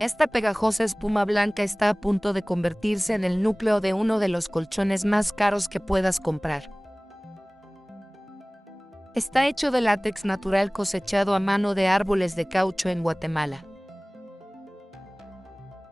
Esta pegajosa espuma blanca está a punto de convertirse en el núcleo de uno de los colchones más caros que puedas comprar. Está hecho de látex natural cosechado a mano de árboles de caucho en Guatemala.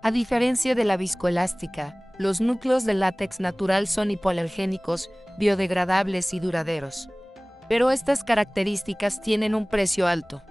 A diferencia de la viscoelástica, los núcleos de látex natural son hipoalergénicos, biodegradables y duraderos. Pero estas características tienen un precio alto.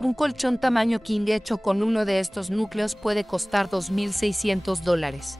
Un colchón tamaño king hecho con uno de estos núcleos puede costar 2.600 dólares.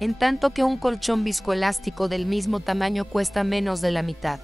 En tanto que un colchón viscoelástico del mismo tamaño cuesta menos de la mitad.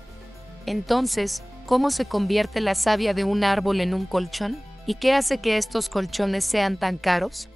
Entonces, ¿cómo se convierte la savia de un árbol en un colchón? ¿Y qué hace que estos colchones sean tan caros?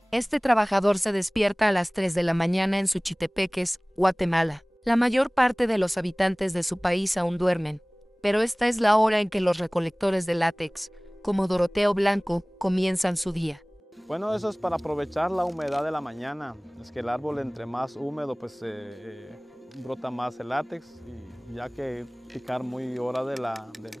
Este trabajador se despierta a las 3 de la mañana en Suchitepeques, Guatemala. La mayor parte de los habitantes de su país aún duermen, pero esta es la hora en que los recolectores de látex, como Doroteo Blanco, comienzan su día. Bueno, eso es para aprovechar la humedad de la mañana. Es que el árbol entre más húmedo, pues eh, eh, brota más el látex, y ya que picar muy hora de la, del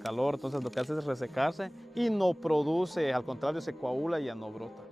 calor, entonces lo que hace es resecarse y no produce, al contrario, se coagula y ya no brota.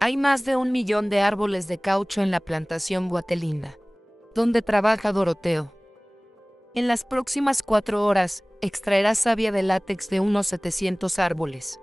Hay más de un millón de árboles de caucho en la plantación Guatelinda, donde trabaja Doroteo. En las próximas cuatro horas, extraerá savia de látex de unos 700 árboles.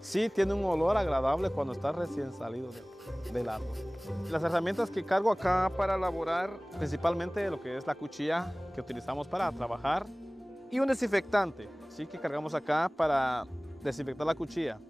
Sí, tiene un olor agradable cuando está recién salido del árbol. Las herramientas que cargo acá para elaborar, principalmente lo que es la cuchilla que utilizamos para trabajar y un desinfectante, sí, que cargamos acá para desinfectar la cuchilla.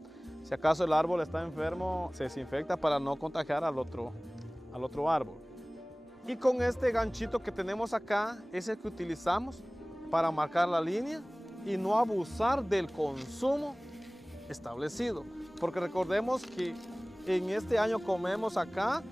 Si acaso el árbol está enfermo, se desinfecta para no contagiar al otro, al otro árbol. Y con este ganchito que tenemos acá, es el que utilizamos para marcar la línea y no abusar del consumo establecido. Porque recordemos que en este año comemos acá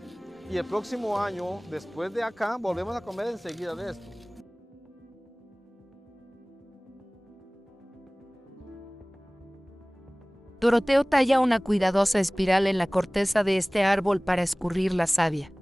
y el próximo año, después de acá, volvemos a comer enseguida de esto. Doroteo talla una cuidadosa espiral en la corteza de este árbol para escurrir la savia.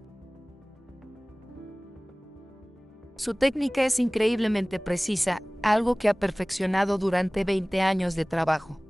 Su técnica es increíblemente precisa, algo que ha perfeccionado durante 20 años de trabajo.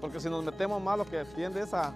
Porque si nos metemos más, lo que tiende es a,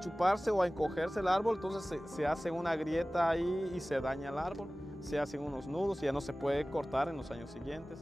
chuparse o a encogerse el árbol, entonces se, se hace una grieta ahí y se daña el árbol se hacen unos nudos y ya no se puede cortar en los años siguientes,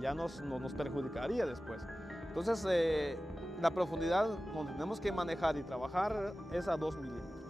ya nos, nos perjudicaría después. Entonces, eh, la profundidad donde tenemos que manejar y trabajar es a 2 milímetros.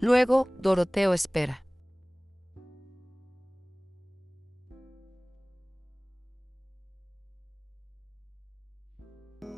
Luego, Doroteo espera.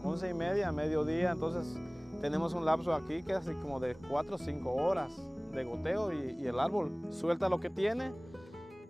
Once y media, mediodía, entonces tenemos un lapso aquí que es así como de 4 o 5 horas de goteo y, el árbol suelta lo que tiene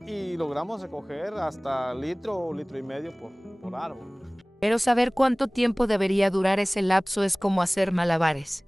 y logramos recoger hasta litro o litro y medio por, por árbol. Pero saber cuánto tiempo debería durar ese lapso es como hacer malabares.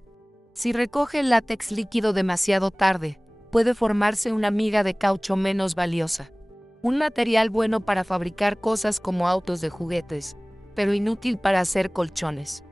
Si recoge el látex líquido demasiado tarde, puede formarse una miga de caucho menos valiosa. Un material bueno para fabricar cosas como autos de juguetes, pero inútil para hacer colchones.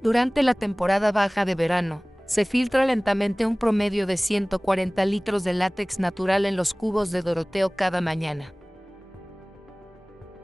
Durante la temporada baja de verano, se filtra lentamente un promedio de 140 litros de látex natural en los cubos de Doroteo cada mañana.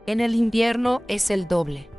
En el invierno es el doble.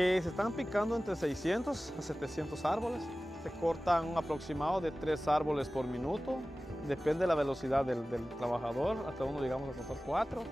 Eh, se están picando entre 600 a 700 árboles. Se cortan un aproximado de 3 árboles por minuto. Depende de la velocidad del, trabajador. Hasta uno llegamos a cortar 4.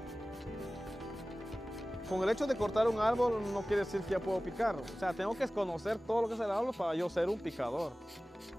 Con el hecho de cortar un árbol no quiere decir que ya puedo picar. O sea, tengo que conocer todo lo que es el árbol para yo ser un picador.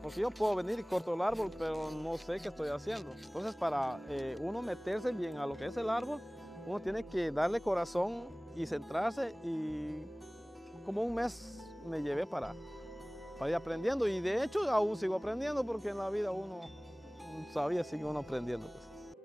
Porque yo puedo venir y corto el árbol, pero no sé qué estoy haciendo. Entonces, para eh, uno meterse bien a lo que es el árbol, uno tiene que darle corazón y centrarse y como un mes me llevé para, para ir aprendiendo. Y de hecho aún sigo aprendiendo porque en la vida uno sabía sigue uno aprendiendo. Pues.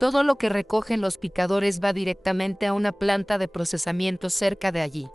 Todo lo que recogen los picadores va directamente a una planta de procesamiento cerca de allí.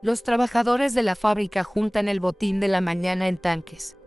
Los trabajadores de la fábrica juntan el botín de la mañana en tanques.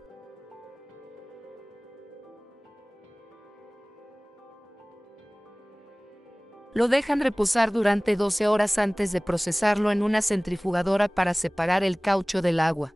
Lo dejan reposar durante 12 horas antes de procesarlo en una centrifugadora para separar el caucho del agua.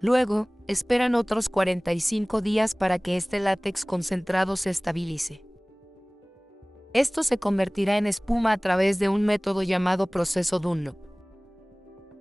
Luego, esperan otros 45 días para que este látex concentrado se estabilice. Esto se convertirá en espuma a través de un método llamado proceso Dunlop.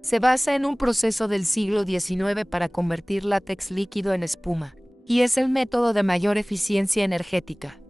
Se basa en un proceso del siglo XIX para convertir látex líquido en espuma, y es el método de mayor eficiencia energética.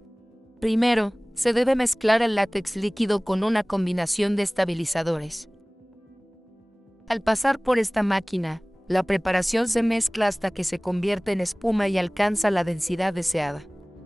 Primero, se debe mezclar el látex líquido con una combinación de estabilizadores. Al pasar por esta máquina, la preparación se mezcla hasta que se convierte en espuma y alcanza la densidad deseada.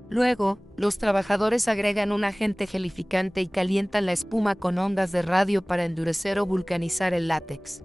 Luego, los trabajadores agregan un agente gelificante y calientan la espuma con ondas de radio para endurecer o vulcanizar el látex.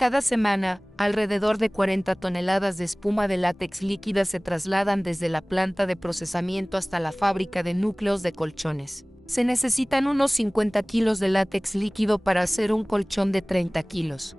Cada semana, alrededor de 40 toneladas de espuma de látex líquida se trasladan desde la planta de procesamiento hasta la fábrica de núcleos de colchones. Se necesitan unos 50 kilos de látex líquido para hacer un colchón de 30 kilos.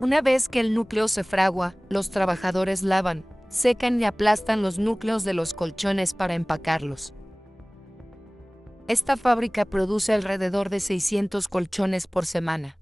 Una vez que el núcleo se fragua, los trabajadores lavan, secan y aplastan los núcleos de los colchones para empacarlos. Esta fábrica produce alrededor de 600 colchones por semana.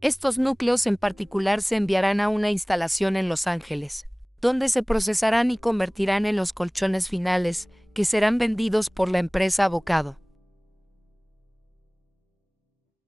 Estos núcleos en particular se enviarán a una instalación en Los Ángeles, donde se procesarán y convertirán en los colchones finales, que serán vendidos por la empresa Abocado.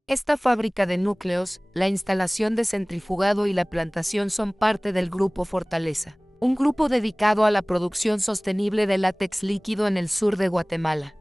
Esta fábrica de núcleos, la instalación de centrifugado y la plantación son parte del Grupo Fortaleza, un grupo dedicado a la producción sostenible de látex líquido en el sur de Guatemala.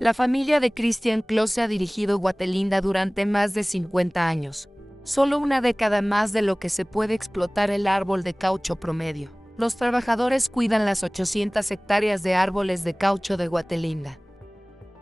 La familia de Christian Close ha dirigido Guatelinda durante más de 50 años, solo una década más de lo que se puede explotar el árbol de caucho promedio. Los trabajadores cuidan las 800 hectáreas de árboles de caucho de Guatelinda.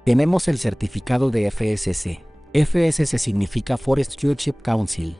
Tenemos el certificado de FSC. FSC significa Forest Stewardship Council.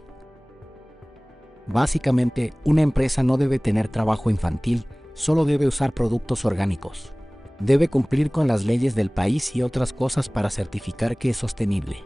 Básicamente, una empresa no debe tener trabajo infantil, solo debe usar productos orgánicos. Debe cumplir con las leyes del país y otras cosas para certificar que es sostenible.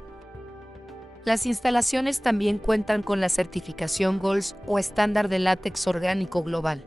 Las instalaciones también cuentan con la certificación GOLS o estándar de látex orgánico global.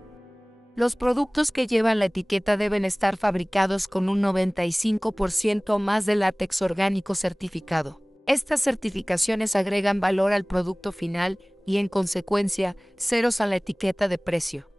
Los productos que llevan la etiqueta deben estar fabricados con un 95% más de látex orgánico certificado. Estas certificaciones agregan valor al producto final y, en consecuencia, ceros a la etiqueta de precio.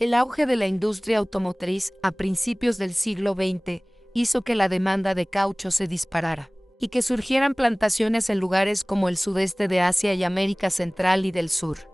El auge de la industria automotriz a principios del siglo XX hizo que la demanda de caucho se disparara y que surgieran plantaciones en lugares como el sudeste de Asia y América Central y del Sur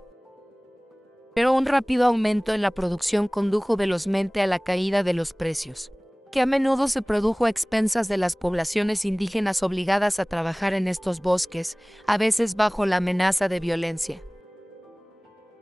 pero un rápido aumento en la producción condujo velozmente a la caída de los precios, que a menudo se produjo a expensas de las poblaciones indígenas obligadas a trabajar en estos bosques, a veces bajo la amenaza de violencia.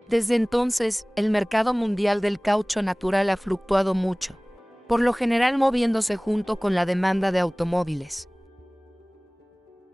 Desde entonces, el mercado mundial del caucho natural ha fluctuado mucho, por lo general moviéndose junto con la demanda de automóviles.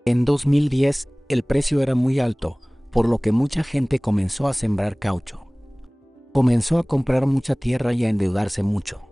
En 2010, el precio era muy alto, por lo que mucha gente comenzó a sembrar caucho comenzó a comprar mucha tierra y a endeudarse mucho.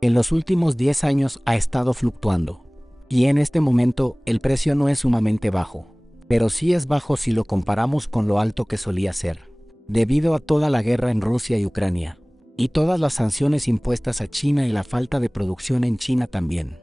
En los últimos 10 años ha estado fluctuando, y en este momento el precio no es sumamente bajo, pero sí es bajo si lo comparamos con lo alto que solía ser, debido a toda la guerra en Rusia y Ucrania, y todas las sanciones impuestas a China y la falta de producción en China también.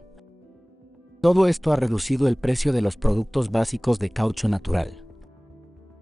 Todo esto ha reducido el precio de los productos básicos de caucho natural.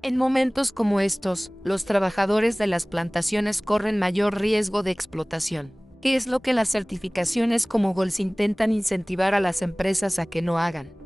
En momentos como estos, los trabajadores de las plantaciones corren mayor riesgo de explotación, que es lo que las certificaciones como GOLS intentan incentivar a las empresas a que no hagan.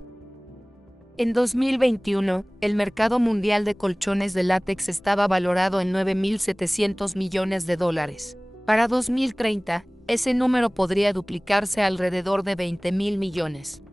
En 2021, el mercado mundial de colchones de látex estaba valorado en 9.700 millones de dólares. Para 2030, ese número podría duplicarse alrededor de 20.000 millones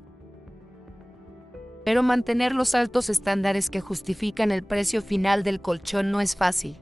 pero mantener los altos estándares que justifican el precio final del colchón no es fácil.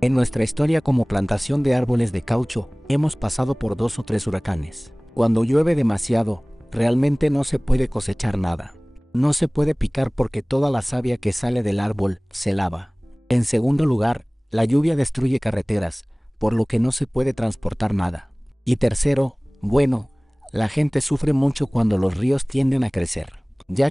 En nuestra historia como plantación de árboles de caucho, hemos pasado por dos o tres huracanes. Cuando llueve demasiado, realmente no se puede cosechar nada. No se puede picar porque toda la savia que sale del árbol se lava. En segundo lugar, la lluvia destruye carreteras, por lo que no se puede transportar nada. Y tercero, bueno, la gente sufre mucho cuando los ríos tienden a crecer ya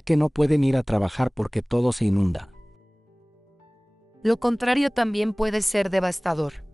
que no pueden ir a trabajar porque todo se inunda. Lo contrario también puede ser devastador.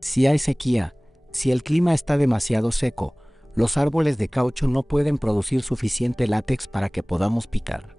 Si hay sequía, si el clima está demasiado seco, los árboles de caucho no pueden producir suficiente látex para que podamos picar.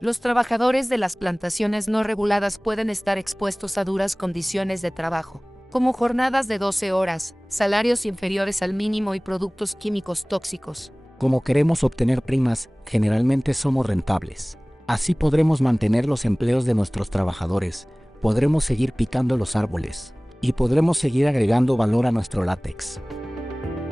Los trabajadores de las plantaciones no reguladas pueden estar expuestos a duras condiciones de trabajo, como jornadas de 12 horas, salarios inferiores al mínimo y productos químicos tóxicos. Como queremos obtener primas, generalmente somos rentables. Así podremos mantener los empleos de nuestros trabajadores, podremos seguir picando los árboles y podremos seguir agregando valor a nuestro látex.